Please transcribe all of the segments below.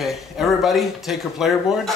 Okay, everybody take your player board.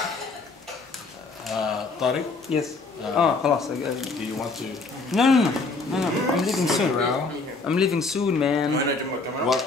Uh, Tariq, Yes. اه خلاص I- I- do you want to No no no no no I'm leaving soon around? I'm leaving soon man وهنا جنبك كمان What?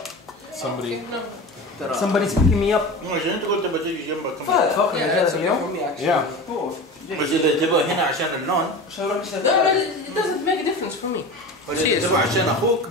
Somebody. Somebody's picking me up عشان انت قلت بتيجي جنبك كمان فهد فوق اليوم Yeah. بس اذا تبغى هنا عشان اللون عشان اروح No, no, it doesn't make a difference for me. ولا اذا تبغى عشان اخوك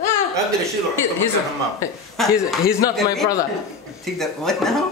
Ah, اقدر اشيله he- واحطه he's, مكان الحمام he's, he's not my brother. تقدر what now?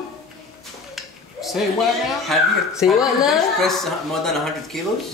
Say what now? Have you Say have what you now? bench press more than 100 kilos?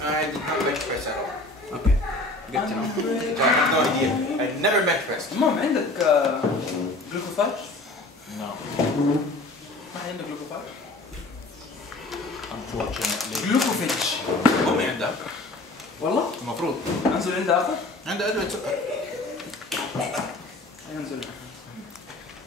I did not bench press at all Okay. Good to know. I have no idea I've never bench pressed المهم عندك جلوكوفاج؟ No, ما عندك جلوكوفاج؟ unfortunately. جلوكوفيتش امي عندها والله؟ المفروض انزل عند اخر؟ عندها ادويه سكر انزل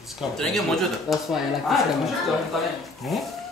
It's coming. تلاقيها موجوده That's why I like this عارف ما camera. شفته واحنا طالعين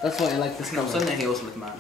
That's why I like this لو camera. وصلنا هي وصلت معنا.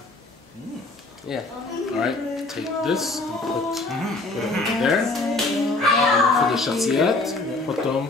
Yeah. All right, take this and put, put it over there. خذ الشخصيات حطهم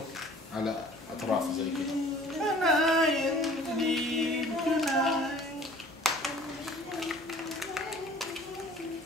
على أطراف زي كده.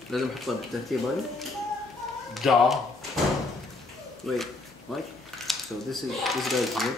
لازم احطها بالترتيب هذا. Jaw. Wait, what? So this is this guy is here.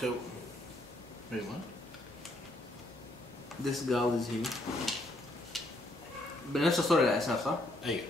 so wait what This girl is here. بنفس الصورة الأساس صح؟ أيوه.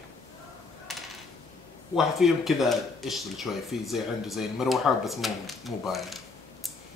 واحد فيهم كذا اشتغل شوي في زي عنده زي المروحة بس مو مو باين.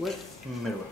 What? مروه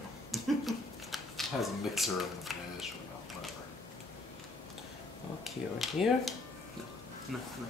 has a mixer in the flash or whatever. Okay, you're here. No, no.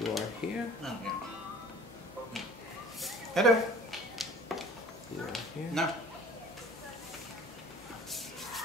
You are here. Hello are here. نعم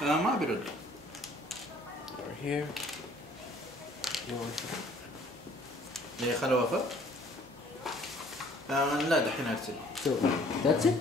آه ما برد You are here. ليه خلوا وفاء؟ آه لا دحين ارسل So that's it.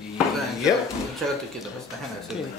يب شغلت كده بس دحين ارسل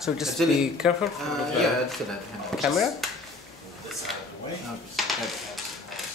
So just be careful آه the يا ارسلها دحين camera. This out of the way.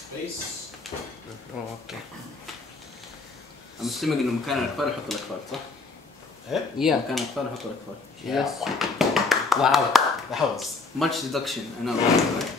Space. Oh, okay. مستمع إنه مكان الأطفال يحط الأطفال صح؟ Eh? Yeah. مكان الأطفال يحط الأطفال. Yes. Wow. That was. Much deduction. I know. right?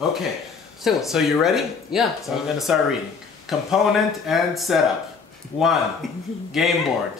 Okay. So So you ready? yeah. So I'm gonna start reading. Component and setup. One. Game board.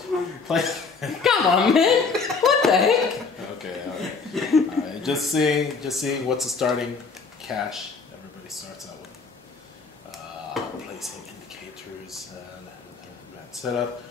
Play. Come on, man. What the heck? Okay. All right. All right. Just seeing. Just seeing what's the starting cache. Everybody starts out advanced setup.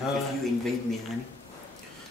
If you invade me, honey.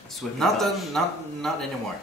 Sweat me not down. done not not anymore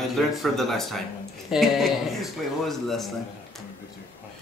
I learned from the last time Hey. Wait, what was the last time?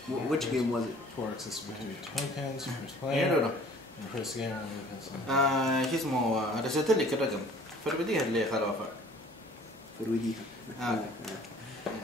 Wh- Which game was it? Four accessibility tokens. First I player. don't know and First game. آه شو اسمه آه، رسلت لك الرقم فالبديهة اللي خلوا وفاء فرويديها. آه.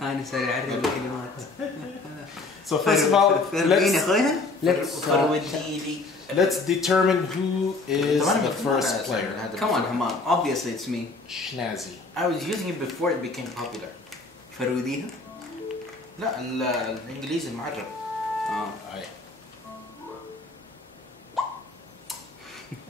هاني صار يعرف الكلمات. So first of all, فرقيني let's اخويا. Let's determine who is the, the first player. Come on, Haman. Obviously, it's me. Schnazzy. I was using it before it became popular. فروديها؟ لا الانجليزي المعرب. اه.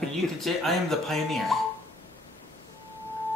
And you could say I am the pioneer.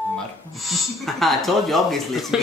Mar. I told you obviously it's me.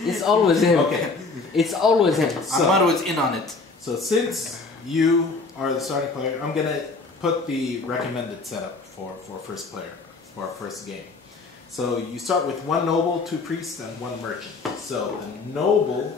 it's always him. Okay. It's always him. So, Ammar was in on it. So since you are the starting player, I'm gonna put the recommended setup for for first player for our first game. So you start with one noble, two priests, and one merchant. So the noble.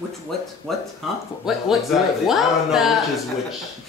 Which what what huh? What? What? exactly. What? I don't know the- which is which.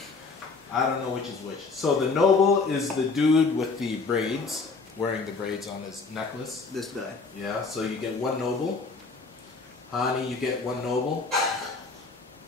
I don't know which is which. So the noble is the dude with the braids, wearing the braids on his necklace. This guy. Yeah, so you get one noble. Hani, you get one noble.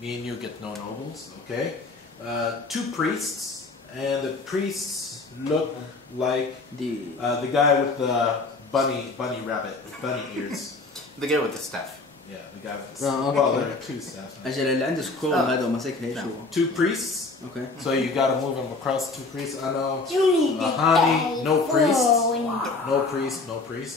Me and you get no nobles, okay? Uh, two priests, and the priests look like The uh, the guy with the bunny bunny rabbit bunny ears. the guy with the staff Yeah, the guy with the Oh, okay. well, there are two staffs. now. اجل اللي عنده سكرول هذا وماسكها ايش هو؟ Two priests, اوكي. so you gotta move them across two priests. I know. You need Uh, to honey, no priest. window. No priest, no priest,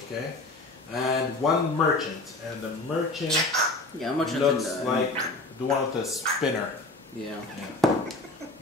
okay. And one merchant, and the merchant Yeah, much looks uh, like the one with the spinner. Yeah.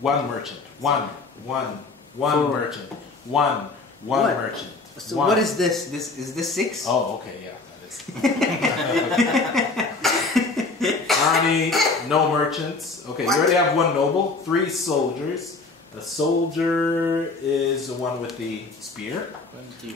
One merchant. One. One. One Four. merchant. One. One What? merchant. So one. what is this? This is this six? Oh, okay, yeah, that is. Army, no merchants. Okay, you already have one noble, three soldiers. The soldier is the one with the spear.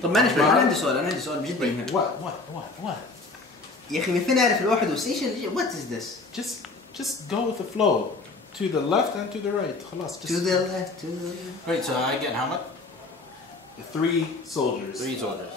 طب معلش انا عندي سؤال انا عندي سؤال جدا مهم What? What? What? What? يا اخي من فين اعرف الواحد والسيشن وات از ذس؟ Just, just go with the flow. To the left and to the right. خلاص. To Just the left, to the left. Wait, so I get how much? three soldiers. Three soldiers.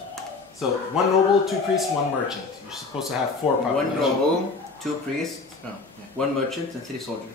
So one noble, two priests, one merchant. You're supposed to have four One population. noble, two priests, Oh, yeah. one merchant, and three soldiers.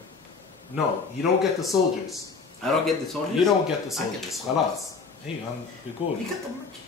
No, you don't get the soldiers. I don't get the soldiers. You don't get the I get soldiers. the خلاص. Hey, I'm بقول. You got the merchant.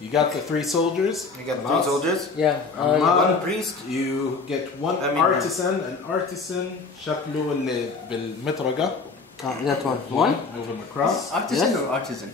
You got the three soldiers. You got three Lots. soldiers. Yeah. Um, Uh, one priest. You get one I mean, artisan. An artisan شكله اللي بالمطرقة. uh, that one. One. Move him across. Artisan Yes. or artisan?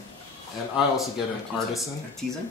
And I also get an artisan. Artisan.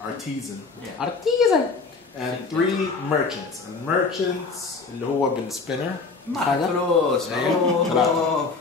Artisan. Artisan. And three merchants. And merchants اللي هو بالspinner. هذا فلوس. أيوه. أوه.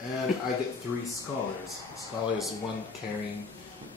And I get three scholars. The scholar is the one carrying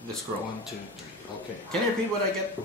the scroll. one, two, three. Okay. Can you repeat what I get?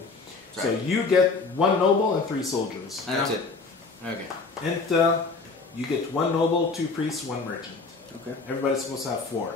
So you get one noble and three soldiers. I That's it. Okay. And uh, you get one noble, two priests, one merchant. Okay. Everybody's supposed to have four.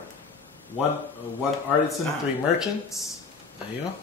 One, uh, one artisan, Ah. three merchants. There you go.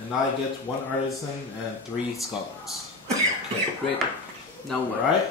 And I get one artisan and three scholars. Okay. Great. Now All what? right.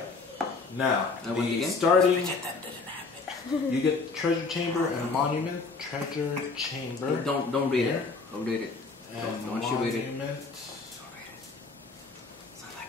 Now And what the again? starting you get treasure chamber and monument. Treasure chamber. Don't don't read it. Don't read it. And don't, don't monument. You read it. Don't read it.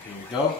Here we go.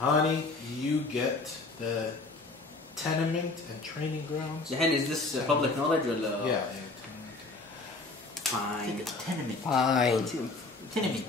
Hani, you get the tenement and training grounds. Jahan, is this uh, public knowledge or uh, yeah? yeah Fine. Tenement. Fine. Tenement. Tenement.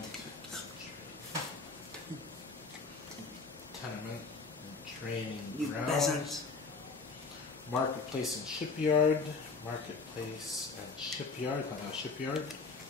Tenement. Training grounds. You peasants marketplace and shipyard, marketplace and shipyard, not a shipyard,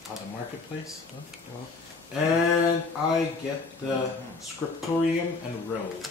not a marketplace. Huh? Well. And I get the mm scriptorium and road.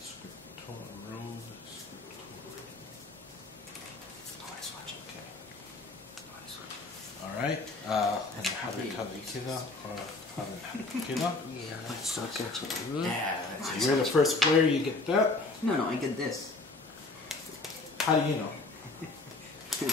Scriptorium road, scriptorium. Oh, I. Okay. Oh, I. All right. Uh, and how do? Uh, yeah, that's so good. Yeah, that's You're the first player. You get that. No, no, I get this. How do you know?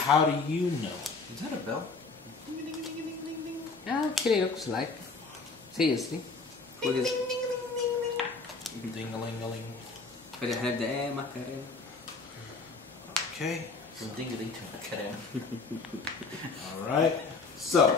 How do you know? Is that a bell? Actually, looks like. Seriously. What is? Ding a ling a ling. I have the macarena. Okay. From ding a ding to macarena. All right. So,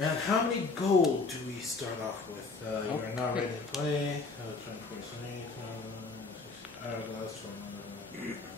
and how many gold do we start off with? Uh, you are not ready to play. Uh, 24, 28, uh, 60, hourglass from.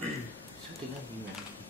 Uh, Something that you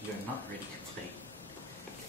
you're not ready to play.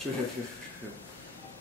شوف شوف شوف شوف.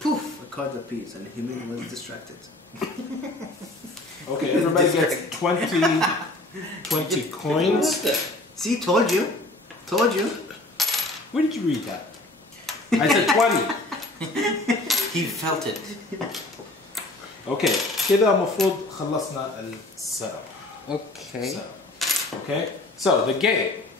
Poof! A card appears and Human was distracted. Okay, everybody gets 20, 20 coins. See, told you. Told you. Where did you read that? I said 20. He felt it. Okay, كده المفروض خلصنا السيت Okay. Okay, so the game.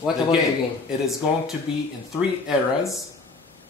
What the about game. the game? It is going to be in three eras,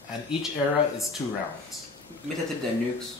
and each era is two rounds. متى تبدأ النيوكس؟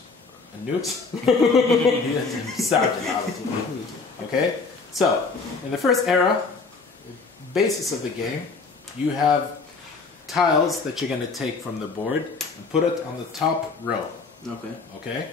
And nukes. على طول. okay, so in the first era, basis of the game, you have tiles that you're going to take from the board and put it on the top row. Okay. Okay,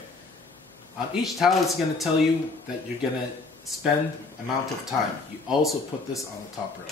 on each tile, it's going to tell you that you're going to spend amount of time. You also put this on the top row.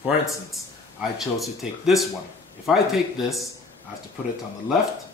For instance, I chose to take this one. If I take this, I have to put it on the left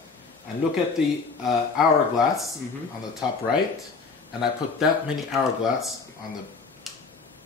and look at the uh, hourglass on the top right, and I put that many hourglass on the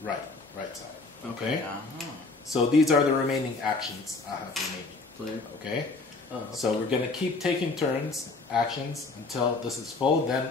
right, right side. Okay. Uh-huh. So these are the remaining actions I have remaining. Clear. Okay. Oh, So we're gonna keep taking turns, actions until this is full. Then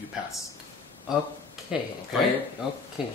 you pass. Okay. Okay. Okay.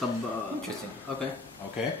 طب uh, Interesting. Okay. Okay.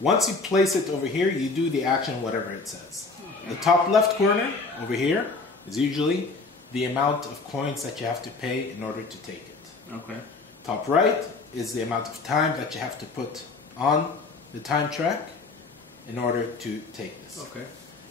Once you place it over here, you do the action whatever it says. The top left corner over here is usually the amount of coins that you have to pay in order to take it. Okay. Top right is the amount of time that you have to put on the time track in order to take this. Okay.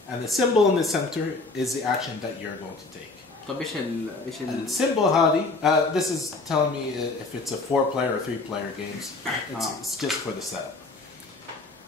And the symbol in the center is the action that you're going to take. طب ايش ال ايش ال السيمبل هذه uh, this is telling me if it's a four player or three player games it's, آه. it's just for the setup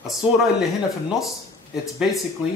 الصورة اللي هنا في النص it's basically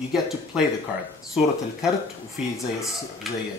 you get to play the card صورة الكرت وفي زي زي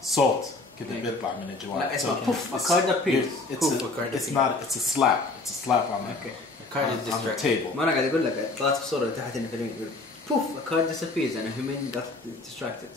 الصوت كده. بيطلع من الجوال لا، اسمه poof, a card appears. it's, a, it's not it's a slap it's a slap on the, Okay. The card on, is on the table ما أنا قاعد أقول لك طلعت في صوره تحت هنا في اليمين يقول بوف a card disappears and a human got distracted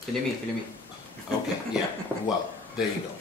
في اليمين في اليمين Okay, yeah. Well, there you go.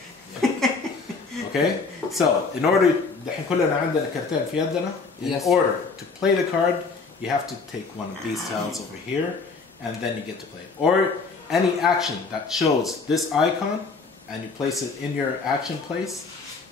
Yeah. Okay, so in order دحين كلنا عندنا كرتين في يدنا. In Yes. order to play the card, you have to take one of these tiles over here, and then you get to play it. Or any action that shows this icon, and you place it in your action place,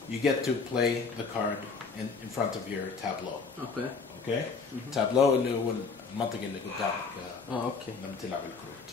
you get to play the card in, in front of your tableau. اوكي Okay, tableau اللي هو المنطقة اللي قدامك. uh, Oh, okay. لما تلعب الكروت.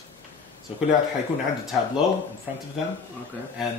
So كل واحد حيكون عنده tableau in front of them اوكي and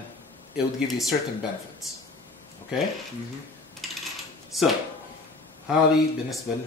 it would give you certain benefits. Okay? So هذه بالنسبة ل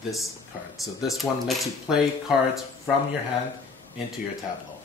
this card. So this one lets you play cards from your hand into your tableau.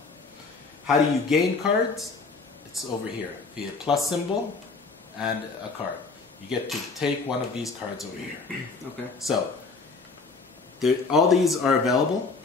How do you gain cards? It's over here. The plus symbol and a card. You get to take one of these cards over here. اوكي So, there, all these are available.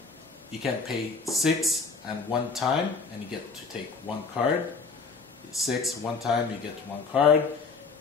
You can pay six and one time, and you get to take one card. Six, one time you get one card.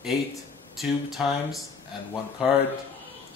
Eight, two times and one card.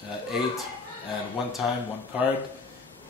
Uh, eight, and one time, one card.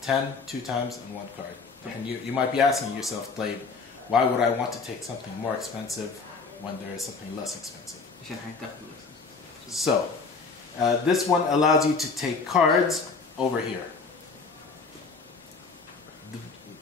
Ten, two times and one card. And you, you might be asking yourself, Tlaib, why would I want to take something more expensive when there is something less expensive? So, uh, this one allows you to take cards over here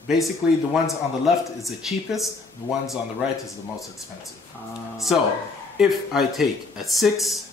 The, basically, the ones on the left is the cheapest, the ones on the right is the most expensive. آه. So, if I take a six,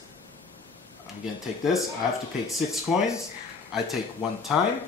I'm going to take this, I have to pay six coins. I take one time,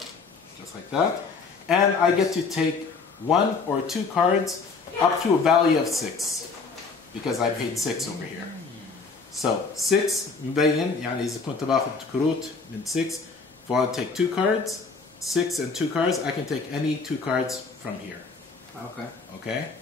just like that, and I get to take one or two cards up to a value of six because I paid six over here. So 6 مبين يعني إذا كنت باخذ كروت من 6 if I want to take two cards six and two cards, I can take any two cards from here. Okay. Okay.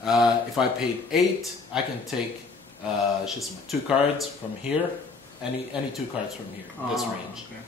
Uh, if I paid eight, I can take uh, just two cards from here, any any two cards from here, oh, this ah, range. Okay.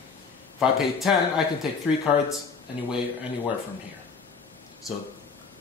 If I pay ten, I can take three cards anyway, anywhere from here. So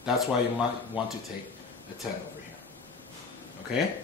that's why you might want to take a ten over here. Okay.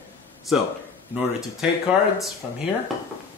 So in order to take cards from here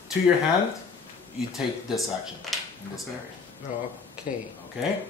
to your hand, you take this action in this okay. area. Oh, Okay. okay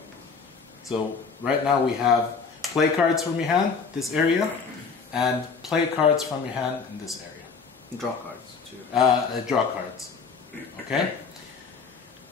so right now we have play cards from your hand this area and play cards from your hand in this area draw cards too uh, uh, draw cards. Okay?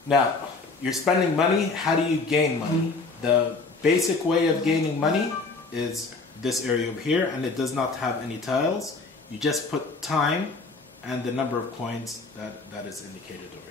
Now, you're spending money. How do you gain money? The basic way of gaining money is this area over here, and it does not have any tiles. You just put time and the number of coins that, that is indicated over here.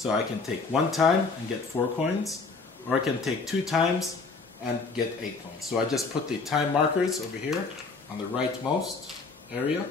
So I can take one time and get four coins, or I can take two times and get eight coins. So I just put the time markers over here on the rightmost area.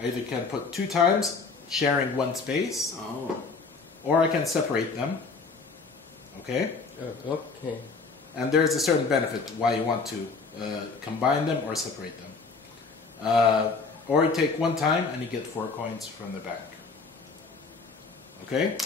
I either can put two times, sharing one space, oh or I can separate them. Okay? Uh, okay. And there's a certain benefit why you want to uh, combine them or separate them. Uh, or you take one time and you get four coins from the bank. Okay?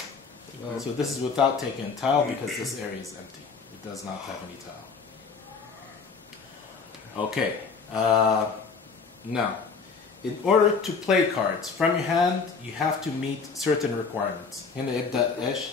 Oh. So this is without taking a tile because this area is empty. It does not have any tile. Okay. Uh, now, in order to play cards from your hand, you have to meet certain requirements. هنا يبدأ إيش؟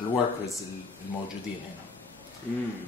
الوركرز الموجودين هنا.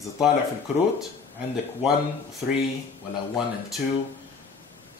إذا طالع في الكروت عندك 1 3 ولا 1 and 2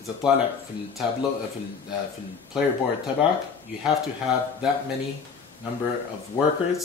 إذا طالع في التابلو في ال uh, في البلاير بورد تبعك you have to have that many number of workers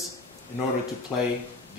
in order to play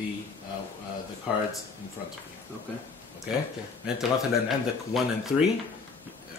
the uh, uh, the cards in front of you. اوكي Okay? Okay. انت مثلا عندك 1 and 3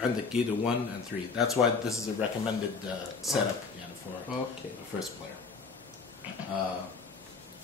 عندك either 1 and 3 that's why this is a recommended uh, setup يعني for Okay. the first player uh,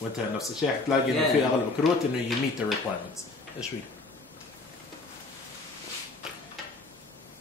وانت نفس الشيء حتلاقي انه Yeah. في اغلب الكروت انه you meet the requirements ايش في؟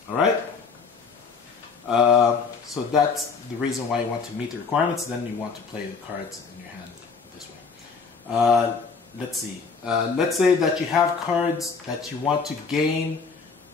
All right. Uh, so that's the reason why you want to meet the requirements. Then you want to play the cards in your hand this way. Uh, let's see. Uh, let's say that you have cards that you want to gain,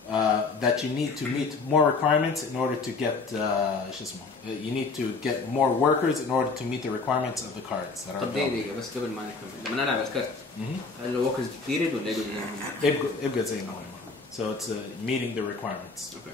uh, that you need to meet more requirements in order to get. Uh, شو اسمه? Uh, you need to get more workers in order to meet the requirements of the cards that are طب available. دقيقة دقيقة بس قبل ما نكمل لما نلعب الكارت مهم. هل الوكرز بيريد ولا يقعد زي ما هم؟ يبقى يبقى زي ما هم. So it's uh, meeting the requirements. اوكي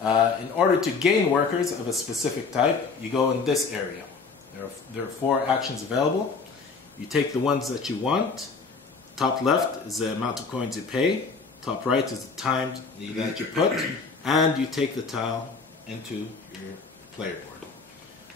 Uh, in order to gain workers of a specific type, you go in this area. There are, there are four actions available. You take the ones that you want. Top left is the amount of coins you pay. Top right is the time that you put. And you take the tile into your player board.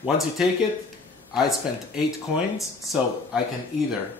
Once you take it, I spent eight coins, so I can either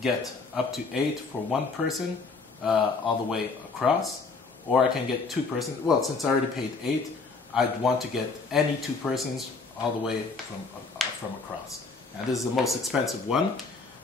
get up to eight for one person uh, all the way across, or I can get two persons. Well, since I already paid eight, I'd want to get any two persons all the way from, uh, from across. Now this is the most expensive one.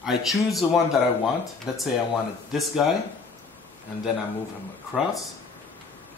I choose the one that I want. Let's say I wanted this guy, and then I move him across,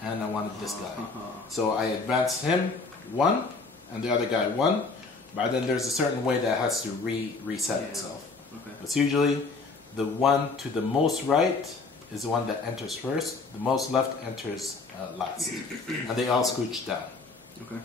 and I wanted this guy. Uh-huh. So I advance him one, and the other guy one, but then there's a certain way that has to re reset yeah. itself. Okay. It's usually the one to the most right is the one that enters first. The most left enters uh, last, and they all scooch down. اوكي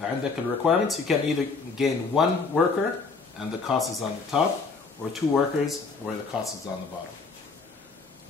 عندك the requirements you can either gain one worker and the cost is on the top, or two workers where the cost is on the bottom.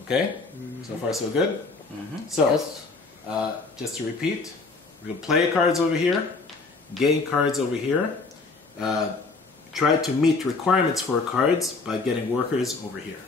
Okay, so far so good. So Yes. uh, just to repeat, we're gonna play cards over here, gain cards over here, uh, try to meet requirements for cards by getting workers over here,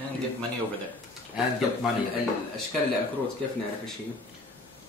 And get money over there. and get money. ال- ال- الاشكال اللي على الكروت كيف نعرف ايش هي؟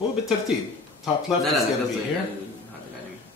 هو بالترتيب. Top left لا is لا لا gonna be قصدي here. ال- هذا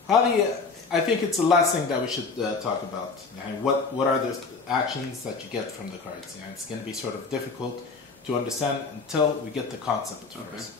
العلمي هذه I think it's the last thing that we should uh, talk about. يعني what what are the actions that you get from the cards? يعني it's going to be sort of difficult to understand until we get the concept Okay. first.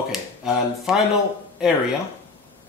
Okay, uh, the final area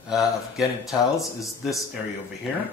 uh, of getting tiles is this area over here.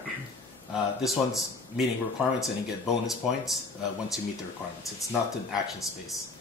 Uh, this one's meeting requirements and you get bonus points uh, once you meet the requirements. It's not an action space.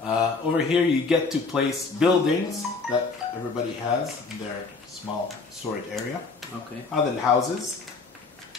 Uh, over here you get to place buildings that everybody has in their small storage area. Okay. Other than houses.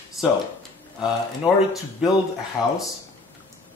So, uh, in order to build a house,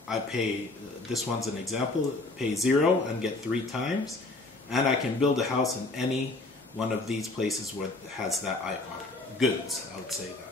I pay, uh, this one's an example, pay zero and get three times. And I can build a house in any one of these places where it has that icon. Goods, I would say that.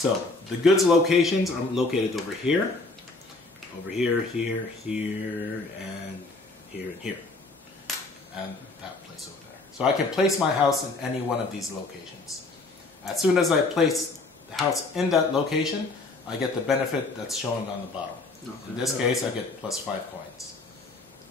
So the goods locations are located over here, over here, here, here, and here and here, and that place over there. So I can place my house in any one of these locations. As soon as I place the house in that location, I get the benefit that's showing on the bottom. In this case, I get plus five coins.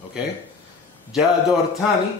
Okay? جاء دور تاني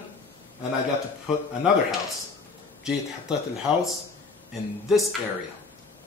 and I got to put another house. جيت حطيت الhouse in this area.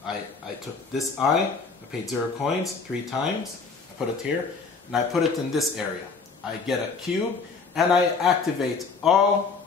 I, I took this eye, I paid zero coins three times, I put it here, and I put it in this area. I get a cube, and I activate all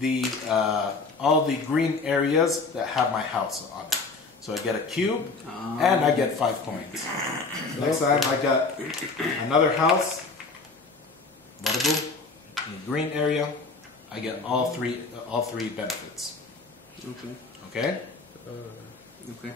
the, uh, all the green areas that have my house on it. So I get a cube, um. and I get five coins. Ah. Next time I got another house, in the green area, I get all three, all three benefits. Okay. Okay? Uh. Okay.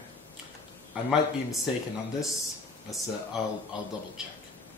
I might be mistaken on this. Let's, uh, I'll, I'll double check.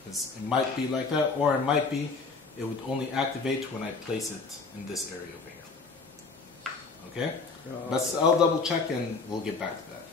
Because it might be like that, or it might be it would only activate when I place it in this area over here. Okay? Oh. Uh, but I'll double check and we'll get back to that.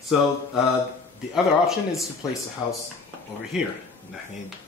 So uh, the other option is to place the house over here.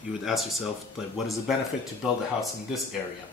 You would ask yourself, like, what is the benefit to build a house in this area?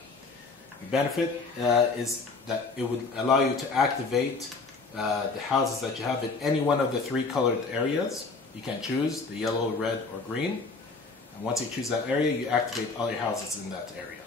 The benefit uh, is that it would allow you to activate uh, the houses that you have in any one of the three colored areas. You can choose the yellow, red, or green. And once you choose that area, you activate all your houses in that area.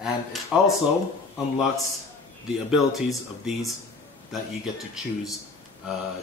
And it also unlocks the abilities of these that you get to choose uh,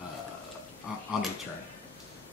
uh, on turn.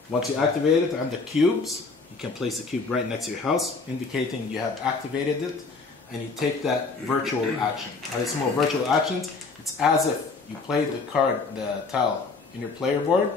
Once you activate it on the cubes, you can place the cube right next to your house, indicating you have activated it, and you take that virtual action. Arissimo virtual actions, it's as if you play the card, the tile in your player board,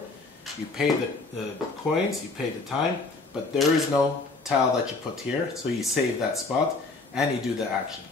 you pay the, the coins, you pay the time, but there is no tile that you put here, so you save that spot, and you do the action.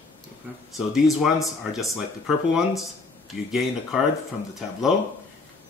Okay. So these ones are just like the purple ones. You gain a card from the tableau.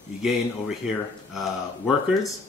You gain over here uh, workers,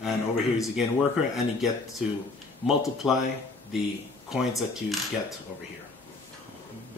and over here is again worker, and you get to multiply the coins that you get over here.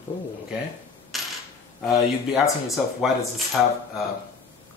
Oh. Okay uh, you'd be asking yourself, why does this have uh,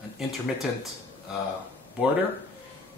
an intermittent uh, border?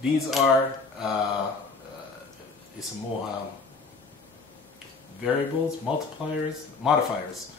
These are uh, uh, it's more um, variables, multipliers, modifiers.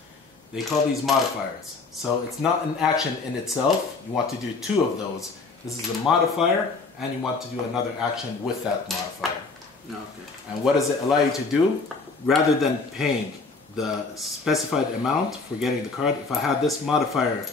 They call these modifiers. So it's not an action in itself. You want to do two of those. This is a modifier, and you want to do another action with that modifier. Okay. And what does it allow you to do? Rather than paying the specified amount for getting the card, if I have this modifier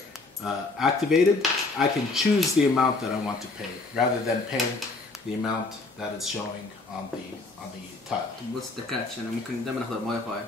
uh, activated, I can choose the amount that I want to pay rather than paying the amount that is showing on the on the tile. What's the catch? أنا ممكن دائما أخذ موديفاير.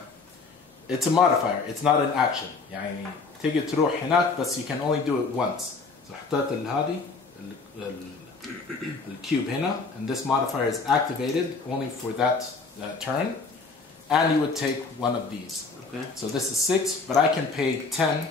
It's a modifier. It's not an action. يعني تيجي تروح هناك بس you can only do it once. So حطيت ال- هذه ال- ال- الكيوب هنا and this modifier is activated only for that uh, turn and you would take one of these. Okay. So this is six, but I can pay ten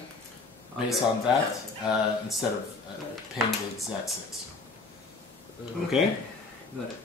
based Okay. on that uh, instead of uh, paying the exact six. Okay. Got it.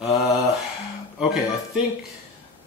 Uh, okay, I think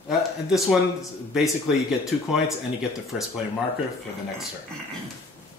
uh, and this one basically you get two coins and you get the first player marker for the next turn.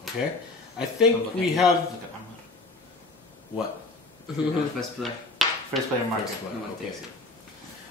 Okay, I think we have Look at Ammar. what First play. First player marker. First player, No one okay.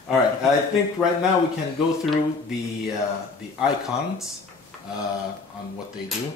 takes it. All right, I think right now we can go through the uh, the icons uh, on what they do.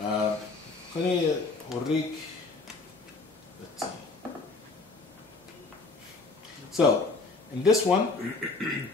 Uh, خليني أوريك. Let's see. So, in this one,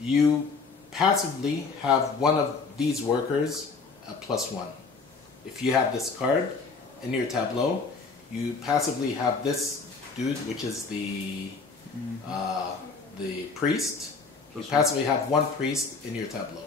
you passively have one of these workers a plus one. If you have this card in your tableau, you passively have this dude, which is the uh, the priest. You passively have one priest in your tableau.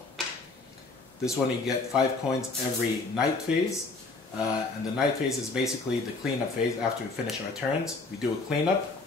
This one you get five coins every night phase, uh, and the night phase is basically the cleanup phase. After we finish our turns, we do a cleanup.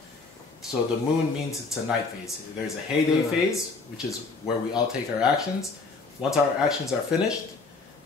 So the moon means it's a night phase. There's a heyday phase, which is where we all take our actions. Once our actions are finished,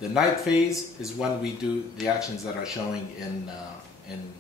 the night phase is when we do the actions that are showing in uh, in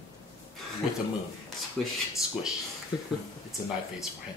with the moon. Squish. Squish. it's a night phase for him.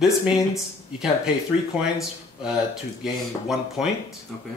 This means you can pay three coins uh, to gain one point, Okay.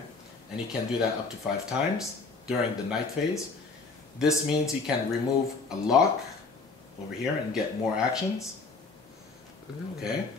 and you can do that up to five times during the night phase. This means you can remove a lock over here and get more actions. Okay.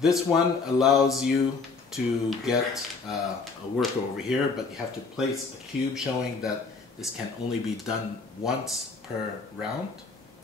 This one allows you to get uh, a worker over here, but you have to place a cube showing that this can only be done once per round.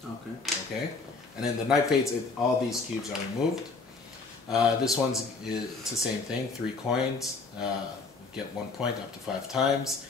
Okay. Okay, and in the night phase, it, all these cubes are removed. Uh, this one's it's the same thing. Three coins, uh, get one point up to five times.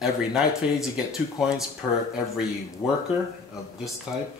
Every night phase, you get two coins per every worker of this type.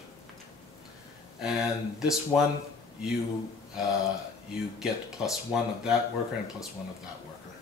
And this one, you uh, you get plus one of that worker and plus one of that worker.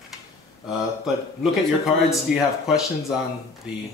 Uh, but look at your cards. Do you have questions on the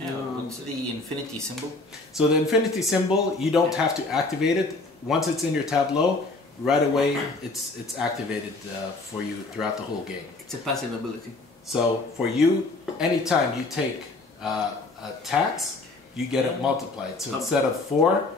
Yeah, what's the infinity symbol? So the infinity symbol, you don't have to activate it. Once it's in your tableau, right away it's it's activated uh, for you throughout the whole game. It's a passive ability. So for you, anytime you take uh, a tax, you get it multiplied. So instead of four,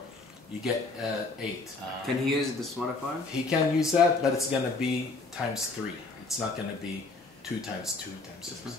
you get uh, eight. Can he use this modifier? He can use that, but it's gonna be times three. It's not gonna be two times two times six.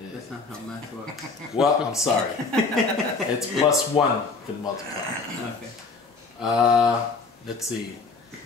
not how it works. That's not how math works. Well, I'm sorry. it's plus one to multiply. Okay. Uh, let's see.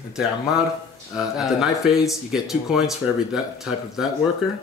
انت يا عمار uh, at the night phase you get two coins for every that type of that worker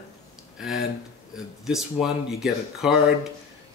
and uh, this one you get a card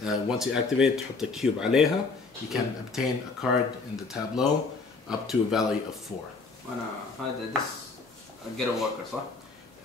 uh, once you activate تحط cube عليها you can obtain a card in the tableau up to a value of four وانا هذا this I get a worker صح؟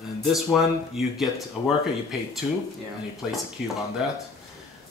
and this one, you get a worker, you pay two, yeah. and you place a cube on that.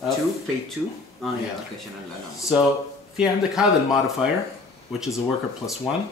Uh, two, pay two? Oh, yeah. yeah. So, fi'amdik hadal modifier, which is a worker plus one,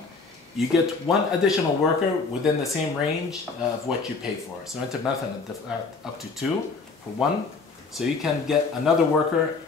you get one additional worker within the same range of what you pay for. So, enter method uh, up to two for one. So, you can get another worker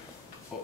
uh,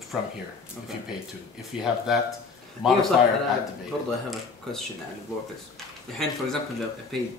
from here okay. if you pay two, if you have that modifier uh, activated. I have a question on workers. For example, I paid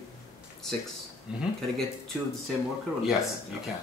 6 Mhm. can I get two of the same worker ولا Yes, you can.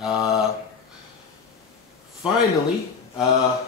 Uh, finally, uh,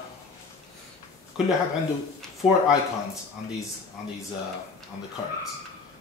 كل واحد عنده four icons on these on these uh, on the cards.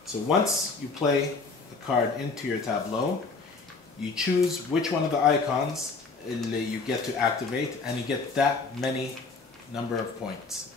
So once you play a card into your tableau, you choose which one of the icons اللي you get to activate, and you get that many number of points.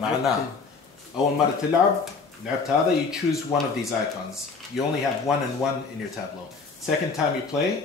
معناه أول مرة تلعب لعبت هذا you choose one of these icons. You only have one and one in your tableau. Second time you play,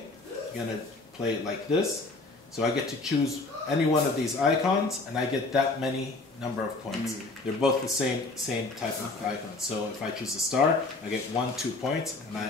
you're gonna play it like this. So I get to choose any one of these icons, and I get that many number of points. They're both the same same type of icon. So if I choose a star, I get one two points, and I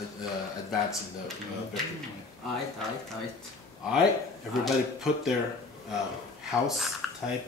uh, advance in the uh, victory point. Alright, alright, alright. Alright, everybody put their uh, house type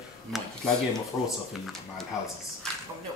تلاقيها مفروصة في ال- مع الهouses. Oh, yeah.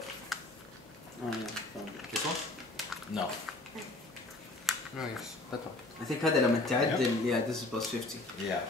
found it. This one? No. Oh, yes. That one. I think هذا لما تعدل yeah this is plus 50 Yeah.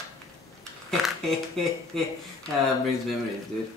uh, brings memories dude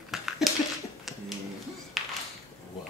Well.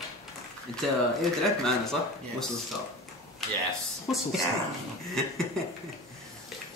انت انت لعبت معنا صح؟ Yes. وصل ستار Yes. Whistle stop.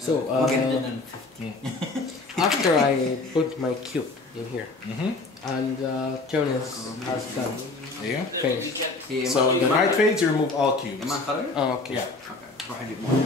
So, uh, 115. after I put my cube in here, Mhm. and uh, Jonas has done Yeah. finished. هي So in the night phase, you remove all cubes. ايمان خرج؟ Oh, okay. Yeah. اوكي روح اجيب مويه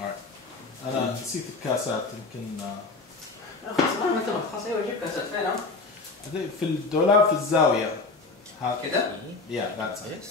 Alright. أنا نسيت الكاسات يمكن uh, خلاص ما انتبه خلاص ايوه جيب كاسات فين ها؟ هذي في الدولاب في الزاوية. ها- كده؟ Yeah, that's it. Yes.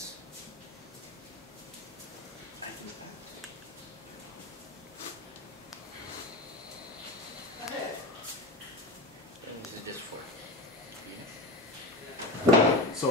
So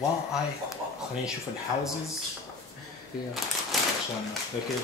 while I خلينا نشوف الهاوسز Yeah. عشان نفتكر.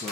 So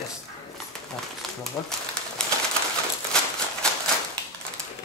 Yes. That's number one.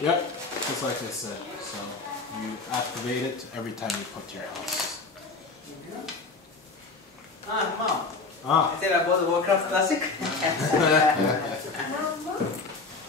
Yep, just like I said. So you activate it every time you put your house. اه مام Ah, تلعب وورد وور كرافت كلاسيك؟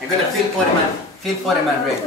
يقول لك فيل 40 مان فيل 40 مان ريد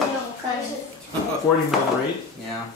40 minute raid yeah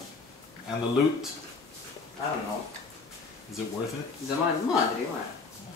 and the loot. I don't know Is it worth it? زمان ما ادري ما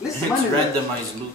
لسه ما It's ندري randomized loot.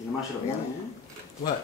إذا ما شرب يعني What?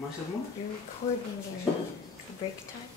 ما شرب مو You're recording in break time.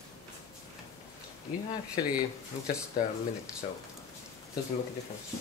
Yeah, actually, just a minute, so it doesn't make a difference.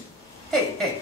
هي هي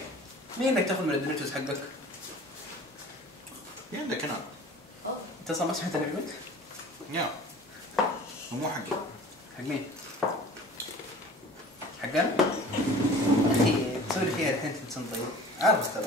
مين انك تاخذ من الدوريتوز حقك؟ Yeah, they cannot. انت اصلا ما سمعت اللي قلت؟ Yeah. مو حقي. حق مين؟ حقنا؟ اخي تسوي لي فيها الحين تنسن طيب عارف ترى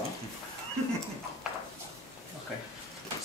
اوكي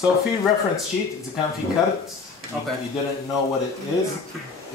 So في reference sheet إذا كان في كارت you- Okay. you didn't know what it is,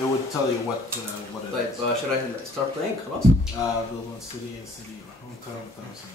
it would tell you what uh, what it طيب is. آه، شو ستارت بلاينج خلاص؟ Uh, build one city and city hometown thousand.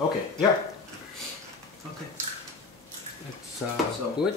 Okay, yeah. اوكي It's uh, So- good.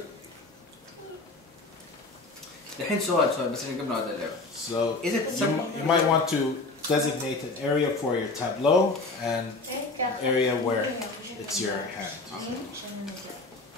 الحين سؤال سؤال بس قبل ما نبدا اللعبه So Is it you, some- m- you might want to designate an area for your tableau and area where it's your hand.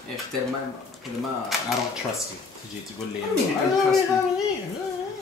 ايش ترى ما كذا ما I don't trust you. تجي تقول لي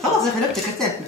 خلاص يا اخي لعبت كرتين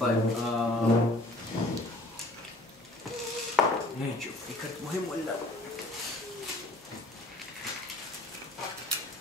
طيب آه، نشوف في كرت مهم ولا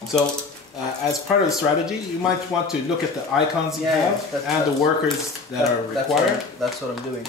So, uh, as part of the strategy, you might want to look at the icons you Yeah, yeah, have that's- and the that's- workers that are That's what required. I'm- That's what I'm doing.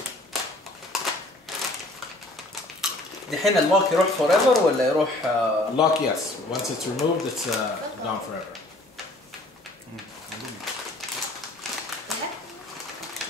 دحين الوالك يروح فور ايفر ولا يروح آه، Lock, yes. Once it's removed, it's uh, gone forever.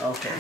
Okay.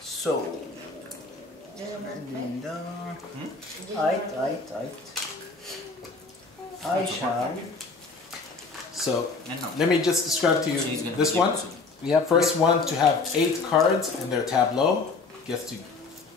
So. Linda. Hmm? Ait, ait. I shall. So, let me just describe to you this one. Yeah, first one to have eight cards in their tableau gets to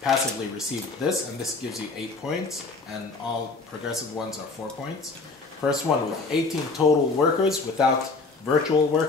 passively receive this, and this gives you eight points, and all progressive ones are four points. First one with 18 total workers without virtual workers.